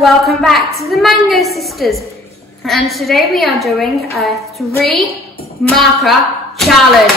welcome back to the Mango Sisters. And today we are doing a three marker challenge.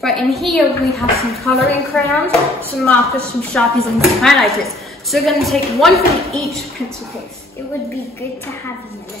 Right, in here we have some colouring crayons, some markers, some sharpies and some highlighters. So we're going to take one from each pencil case. It would be good to have yellow.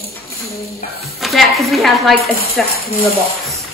Yeah, because we have like a stack in the box.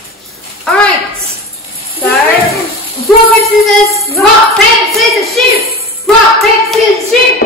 Alright, so paper, scissors, rock, paper, scissors, shoot! Rock, paper, scissors, shoot!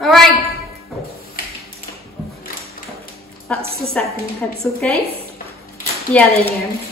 Alright. That's the second pencil case. Yeah, there you go.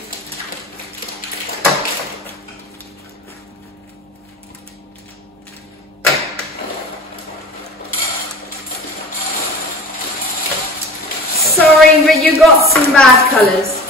Sorry, but you got some bad colours.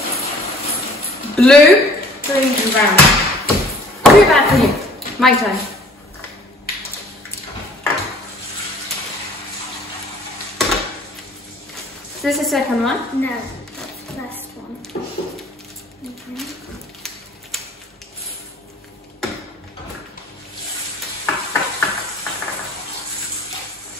Blue, green and brown. Too bad for you. My turn. Is this the second one? No, that's the first one. Okay.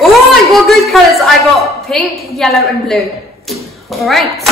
Oh, I got good colours. I got pink, yellow and blue. Alright.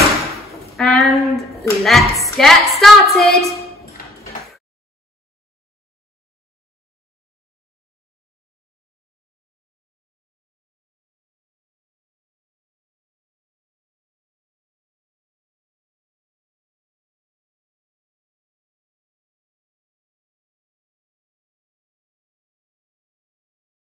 And let's get started.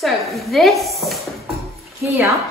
So this here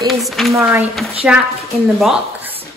is my Jack in the box.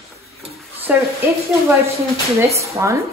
So if you're voting for this one,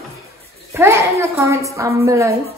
put it in the comments down below.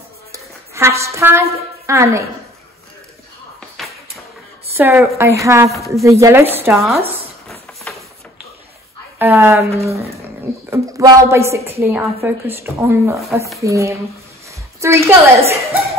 Hashtag Annie. So I have the yellow stars. Um, well, basically I focused on a theme. Three colours.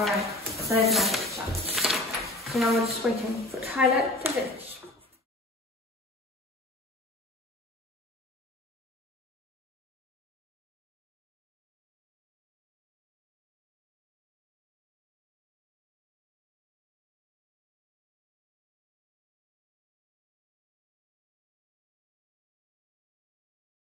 Alright, so there's my picture. Now we're just waiting for Tyler to finish.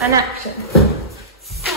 And action. So,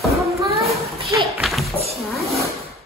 for my picture,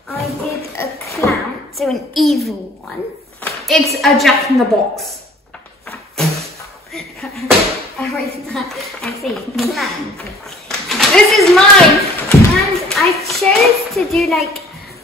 I did a clown, so an evil one. It's a Jack in the Box. I wrote that. I see. This is mine. And I chose to do like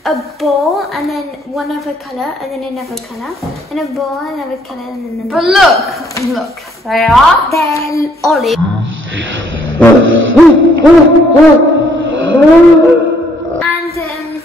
a ball and then one other colour and then another colour and a ball and another colour and then another. But look, look, they are. They're olive. And um,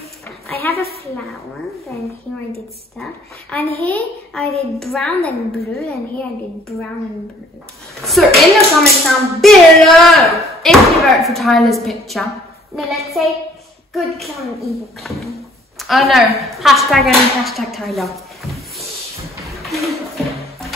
I have a flower, then here I did stuff. And here I did brown and blue, and here I did brown and blue. So in the comments down below, if you vote for Tyler's picture, No, let's say good clown and evil clown. oh no, hashtag Annie, hashtag Tyler.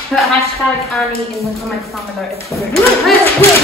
Put hashtag Annie in the comments down below if you vote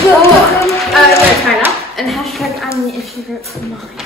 for uh, Tyler. And hashtag Annie if you vote for mine.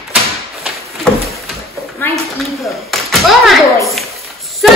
Mine's evil. Alright, so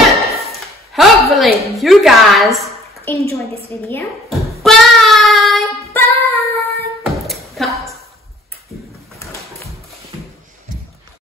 hopefully you guys Enjoy this video.